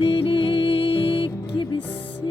delik gibisin.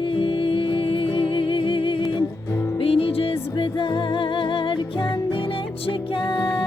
Beni cezbeder kendine çekersin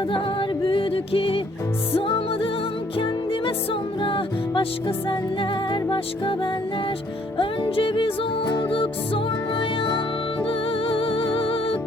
kadar büyüdü ki sığamadım kendime sonra. Başka senler başka benler. Önce biz olduk sonra yandık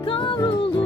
kavrulduk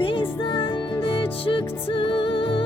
Bizden de çıktık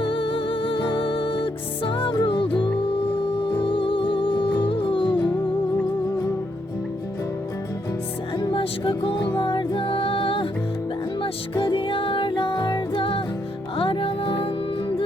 başka kollarda ben başka diyarlarda Aralandık.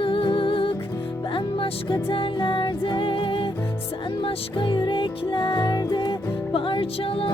Ben başka tellerde Sen başka yüreklerde parçalandık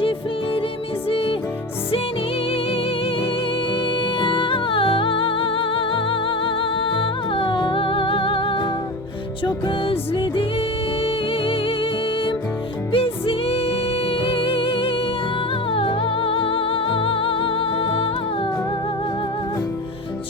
keşiflerimizi Seni çok özledim bizi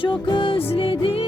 çok özledim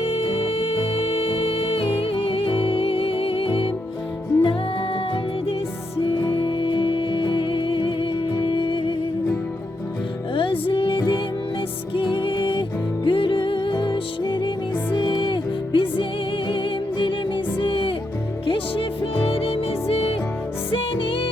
Özledim eski gülüşlerimizi Bizim dilimizi, keşiflerimizi Seni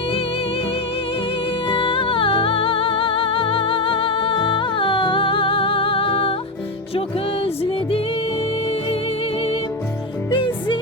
çok özledim bizi.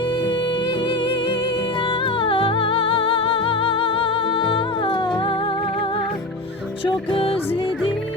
Çok özledim